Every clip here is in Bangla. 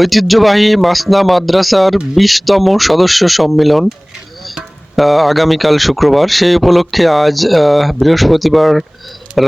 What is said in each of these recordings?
ঐতিহ্যবাহী মাসনা মাদ্রাসার বিশতম সদস্য সম্মেলন আগামীকাল শুক্রবার। সেই উপলক্ষে আজ বৃহস্পতিবার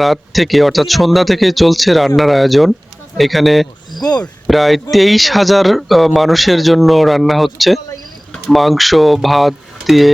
রাত থেকে, অর্থাৎ সন্ধ্যা থেকে চলছে রান্নার আয়োজন। এখানে প্রায় তেইশ হাজার মানুষের জন্য রান্না হচ্ছে। মাংস, ভাত দিয়ে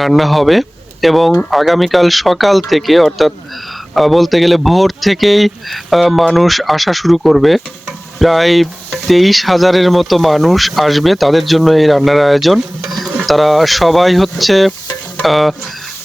রান্না হবে। এবং আগামীকাল সকাল থেকে, অর্থাৎ বলতে গেলে ভোর থেকেই মানুষ আসা শুরু করবে। প্রায় তেইশ হাজারের মতো মানুষ আসবে তাদের জন্য এই রান্নার আয়োজন। তারা সবাই হচ্ছে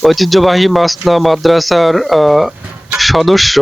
ঐতিহ্যবাহী মাসনা মাদ্রাসার সদস্য,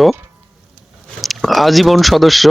আজীবন সদস্য।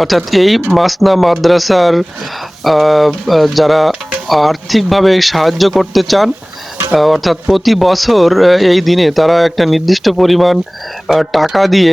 অর্থাৎ এই মাসনা মাদ্রাসার যারা আর্থিকভাবে সাহায্য করতে চান অর্থাৎ প্রতি বছর এই দিনে তারা একটা নির্দিষ্ট পরিমাণ টাকা দিয়ে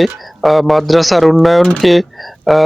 মাদ্রাসার উন্নয়নকে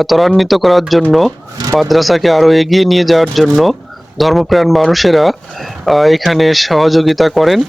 ত্বরান্বিত করার জন্য, মাদ্রাসাকে আরও এগিয়ে নিয়ে যাওয়ার জন্য ধর্মপ্রাণ মানুষেরা এখানে সহযোগিতা করেন।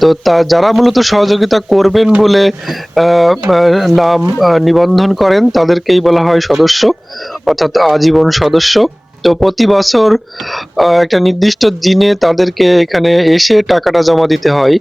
তো তা যারা মূলত সহযোগিতা করবেন বলে নাম নিবন্ধন করেন, তাদেরকেই বলা হয় সদস্য, অর্থাৎ আজীবন সদস্য। তো প্রতি বছর একটা নির্দিষ্ট দিনে তাদেরকে এখানে এসে টাকাটা জমা দিতে হয়।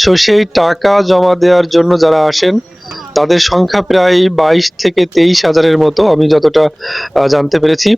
তো সেই টাকা জমা দেওয়ার জন্য যারা আসেন তাদের সংখ্যা প্রায় বাইশ থেকে তেইশ হাজারের মতো, আমি যতটা জানতে পেরেছি।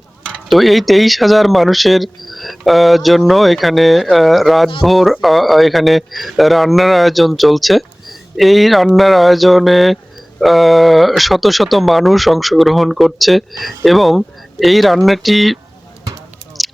তো এই তেইশ হাজার মানুষের জন্য এখানে রাতভর এখানে রান্নার আয়োজন চলছে। এই রান্নার আয়োজনে শত শত মানুষ অংশগ্রহণ করছে এবং এই রান্নাটি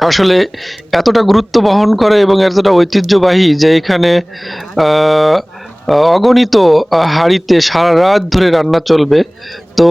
আসলে এতটা গুরুত্ব বহন করে এবং এতটা ঐতিহ্যবাহী যে এখানে অগণিত হাঁড়িতে সারা রাত ধরে রান্না চলবে। তো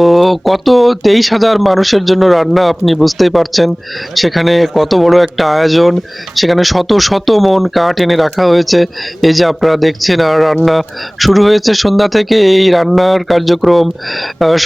কত তেইশ হাজার মানুষের জন্য রান্না আপনি বুঝতেই পারছেন, সেখানে কত বড় একটা আয়োজন, সেখানে শত শত মন কাঠ এনে রাখা হয়েছে। এই যে আপনারা দেখছেন, আর রান্না শুরু হয়েছে সন্ধ্যা থেকে, এই রান্নার কার্যক্রম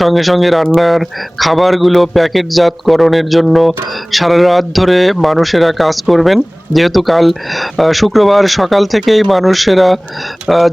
সঙ্গে সঙ্গে রান্নার খাবারগুলো প্যাকেটজাতকরণের জন্য সারা রাত ধরে মানুষেরা কাজ করবেন। যেহেতু কাল শুক্রবার সকাল থেকেই মানুষেরা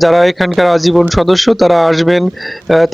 যারা এখানকার আজীবন সদস্য, তারা আসবেন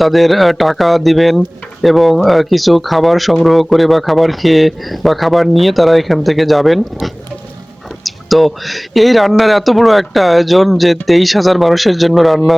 তাদের টাকা দিবেন এবং কিছু খাবার সংগ্রহ করে বা খাবার খেয়ে বা খাবার নিয়ে তারা এখান থেকে যাবেন। তো এই রান্নার এত বড় একটা আয়োজন যে তেইশ হাজার মানুষের জন্য রান্না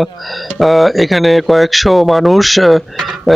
এখানে কয়েকশো মানুষ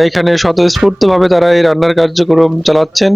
এখানে স্বতঃস্ফূর্তভাবে তারা এই রান্নার কার্যক্রম চালাচ্ছেন।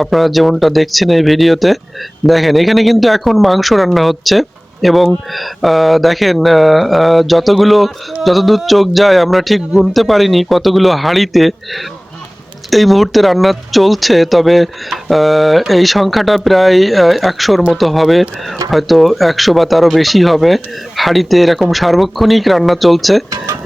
আপনারা যেমনটা দেখছেন এই ভিডিওতে, দেখেন, এখানে কিন্তু এখন মাংস রান্না হচ্ছে এবং দেখেন যতগুলো, যতদূর চোখ যায় আমরা ঠিক গুনতে পারিনি কতগুলো হাঁড়িতে এই মুহূর্তে রান্না চলছে, তবে এই সংখ্যাটা প্রায় একশোর মতো হবে, হয়তো একশো বা তারও বেশি হবে। হাড়িতে এরকম সার্বক্ষণিক রান্না চলছে।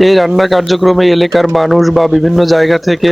এই রান্না কার্যক্রমে এলাকার মানুষ বা বিভিন্ন জায়গা থেকে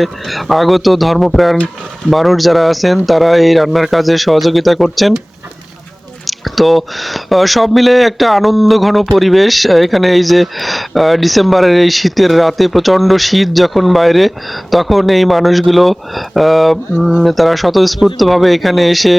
আগত ধর্মপ্রাণ মানুষ যারা আছেন, তারা এই রান্নার কাজে সহযোগিতা করছেন। তো সব মিলে একটা আনন্দ ঘন পরিবেশ। এখানে এই যে ডিসেম্বরের এই শীতের রাতে প্রচণ্ড শীত যখন বাইরে, তখন এই মানুষগুলো তারা স্বতঃস্ফূর্তভাবে এখানে এসে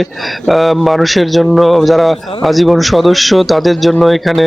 মানুষের জন্য, যারা আজীবন সদস্য, তাদের জন্য এখানে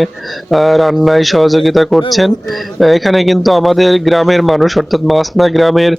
রান্নায় সহযোগিতা করছেন। এখানে কিন্তু আমাদের গ্রামের মানুষ, অর্থাৎ মাসনা গ্রামের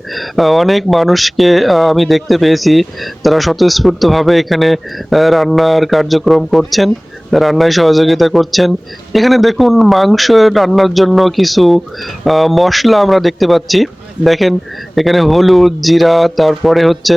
অনেক মানুষকে আমি দেখতে পেয়েছি। তারা স্বতঃস্ফূর্তভাবে এখানে রান্নার কার্যক্রম করছেন রান্নায় সহযোগিতা করছেন। এখানে দেখুন মাংস রান্নার জন্য কিছু মশলা আমরা দেখতে পাচ্ছি। দেখেন, এখানে হলুদ, জিরা, তারপরে হচ্ছে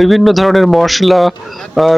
বিভিন্ন ধরনের মশলা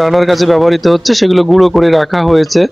রান্নার কাজে ব্যবহৃত হচ্ছে, সেগুলো গুঁড়ো করে রাখা হয়েছে।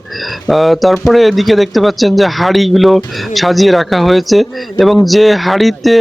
তারপরে এদিকে দেখতে পাচ্ছেন যে হাঁড়িগুলো সাজিয়ে রাখা হয়েছে এবং যে হাঁড়িতে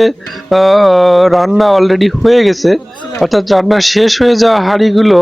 রান্না অলরেডি হয়ে গেছে, অর্থাৎ রান্না শেষ হয়ে যাওয়া হাঁড়িগুলো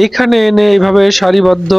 এইখানে এনে এইভাবে সারিবদ্ধ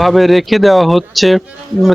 ভাবে রেখে দেওয়া হচ্ছে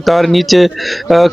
তার নিচে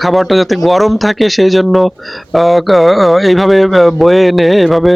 খাবারটা যাতে গরম থাকে সেই জন্য এইভাবে বয়ে এনে, এভাবে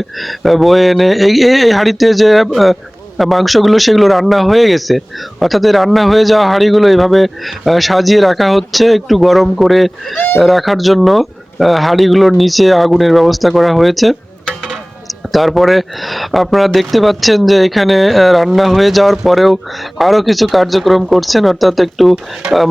বয়ে এনে, এই এই হাঁড়িতে যে মাংসগুলো সেগুলো রান্না হয়ে গেছে। অর্থাৎ রান্না হয়ে যাওয়া হাঁড়িগুলো এভাবে সাজিয়ে রাখা হচ্ছে। একটু গরম করে রাখার জন্য হাঁড়িগুলোর নিচে আগুনের ব্যবস্থা করা হয়েছে। তারপরে আপনারা দেখতে পাচ্ছেন যে এখানে রান্না হয়ে যাওয়ার পরেও আরও কিছু কার্যক্রম করছেন। অর্থাৎ একটু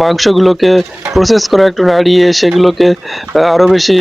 মাংসগুলোকে প্রসেস করা, একটু নাড়িয়ে সেগুলোকে আরও বেশি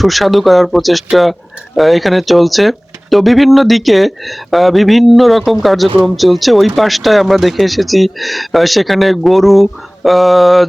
সুস্বাদু করার প্রচেষ্টা এখানে চলছে। তো বিভিন্ন দিকে বিভিন্ন রকম কার্যক্রম চলছে। ওই পাশটায় আমরা দেখে এসেছি সেখানে গরু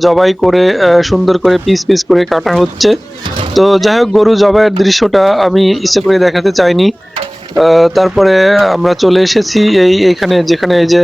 জবাই করে সুন্দর করে পিস পিস করে কাটা হচ্ছে। তো যাই হোক, গরু জবাইয়ের দৃশ্যটা আমি ইচ্ছে করে দেখাতে চাইনি। তারপরে আমরা চলে এসেছি এই এখানে যেখানে এই যে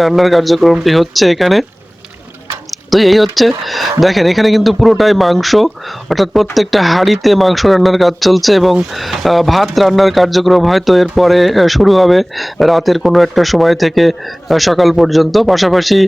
রান্নার কার্যক্রমটি হচ্ছে এখানে। তো এই হচ্ছে, দেখেন, এখানে কিন্তু পুরোটাই মাংস। অর্থাৎ প্রত্যেকটা হাঁড়িতে মাংস রান্নার কাজ চলছে এবং ভাত রান্নার কার্যক্রম হয়তো এরপরে শুরু হবে রাতের কোনো একটা সময় থেকে সকাল পর্যন্ত। পাশাপাশি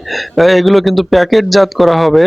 এগুলো কিন্তু প্যাকেটজাত করা হবে।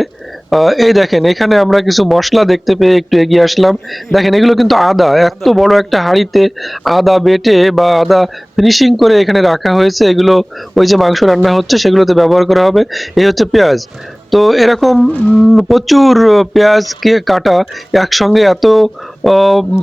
এই দেখেন, এখানে আমরা কিছু মশলা দেখতে পেয়ে একটু এগিয়ে আসলাম। দেখেন, এগুলো কিন্তু আদা, এত বড় একটা হাঁড়িতে আদা বেটে বা আদা ফিনিশিং করে এখানে রাখা হয়েছে। এগুলো, ওই যে মাংস রান্না হচ্ছে, সেগুলোতে ব্যবহার করা হবে। এই হচ্ছে পেঁয়াজ। তো এরকম প্রচুর পেঁয়াজকে কাটা, একসঙ্গে এত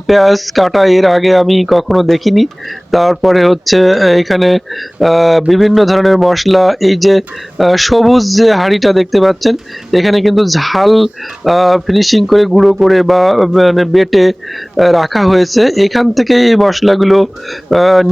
পেঁয়াজ কাটা এর আগে আমি কখনো দেখিনি। তারপরে হচ্ছে, এখানে বিভিন্ন ধরনের মশলা, এই যে সবুজ যে হাঁড়িটা দেখতে পাচ্ছেন, এখানে কিন্তু ঝাল ফিনিশিং করে গুঁড়ো করে বা মানে বেটে রাখা হয়েছে। এখান থেকে এই মশলাগুলো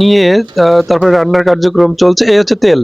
নিয়ে তারপরে রান্নার কার্যক্রম চলছে। এই হচ্ছে তেল।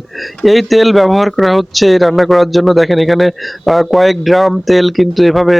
এই তেল ব্যবহার করা হচ্ছে রান্না করার জন্য। দেখেন এখানে কয়েক ড্রাম তেল কিন্তু এভাবে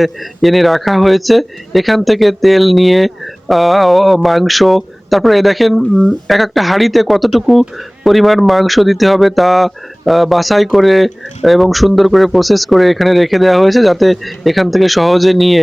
এনে রাখা হয়েছে। এখান থেকে তেল নিয়ে মাংস, তারপরে দেখেন এক একটা হাঁড়িতে কতটুকু পরিমাণ মাংস দিতে হবে তা বাছাই করে এবং সুন্দর করে প্রসেস করে এখানে রেখে দেওয়া হয়েছে যাতে এখান থেকে সহজে নিয়ে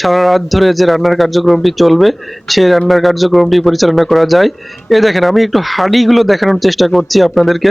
সারা রাত ধরে যে রান্নার কার্যক্রমটি চলবে, সেই রান্নার কার্যক্রমটি পরিচালনা করা যায়। এ দেখেন, আমি একটু হাঁড়িগুলো দেখানোর চেষ্টা করছি আপনাদেরকে।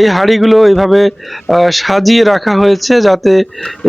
এই হাঁড়িগুলো এইভাবে সাজিয়ে রাখা হয়েছে যাতে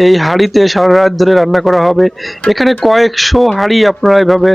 এই হাঁড়িতে সারা রাত ধরে রান্না করা হবে। এখানে কয়েকশো হাঁড়ি আপনারা এভাবে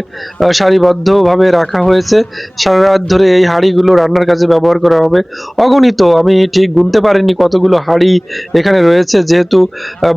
সারিবদ্ধভাবে রাখা হয়েছে। সারা রাত ধরে এই হাঁড়িগুলো রান্নার কাজে ব্যবহার করা হবে। অগণিত, আমি ঠিক গুনতে পারিনি কতগুলো হাঁড়ি এখানে রয়েছে। যেহেতু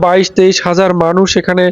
বাইশ তেইশ হাজার মানুষ এখানে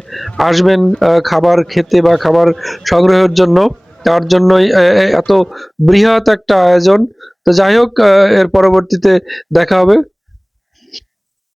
আসবেন আহ, খাবার খেতে বা খাবার সংগ্রহের জন্য। তার জন্যই এত বৃহৎ একটা আয়োজন। তো যাই হোক এর পরবর্তীতে দেখা হবে।